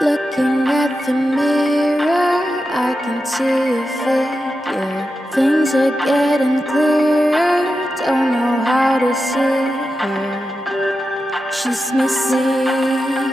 Looking at the mirror, I can see a figure. Things are getting clearer, don't know how to see her. She's missing,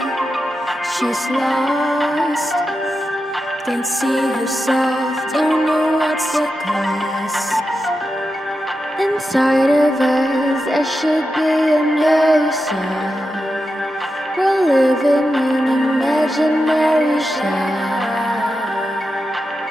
she's lost. Can't see herself, don't know what's the cause. Inside of us, there should be a new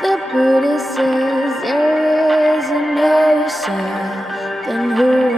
The Buddha says there is no self. Then who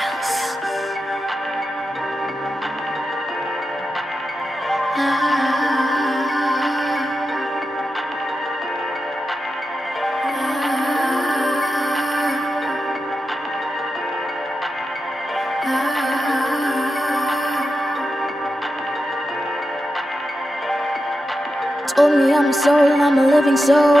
Told me I'm a soul, I'm a living soul.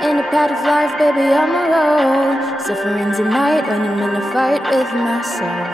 In the path of life, baby, I'm a roll. Suffering's a night when I'm in a fight with myself.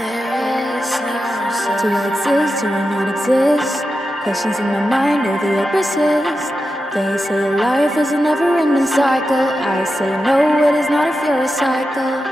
There is no Do I exist? Do I not exist? Questions in my mind, or the opposites. They say life is a never ending cycle. I say no, it is not if you're a cycle.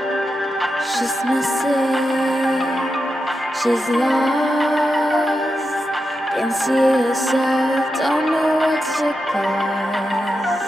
She's missing, she's lost. Can't see yourself, don't know what's the cause.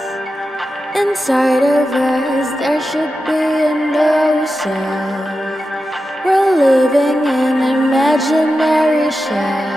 Inside of us, there should be a no self. We're living in imaginary shell.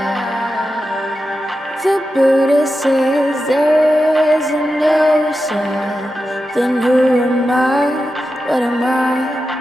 The Buddha says there is no self. Then who am I? What am I?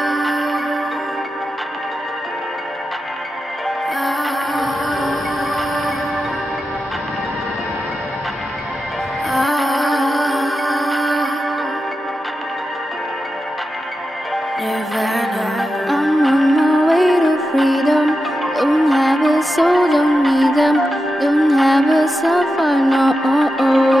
Self, I know. Oh, oh.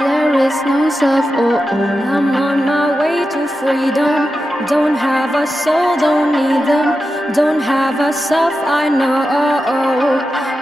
There is no self, oh, oh. I'm on my to freedom. Don't have a soul, don't need them. Don't have a self, I know.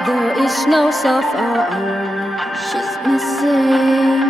There is no self. She's missing,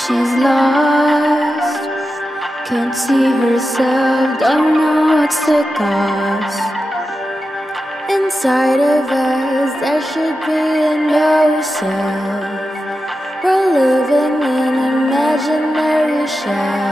she's lost. Can't see herself, don't know what's the cause. Inside of us, there should be a no self. We're living in imaginary shell.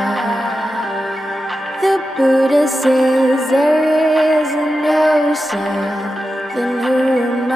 Says there is no self. Then who am I?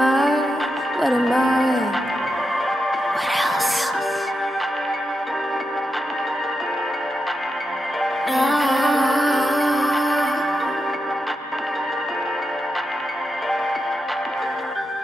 What am I? What else? Ah.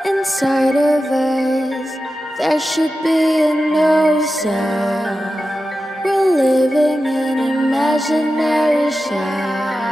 Inside of us, there should be a no self. We're living in imaginary shell.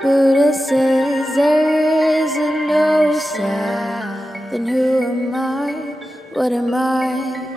Buddha says there is a no self. Then who am I? What am I?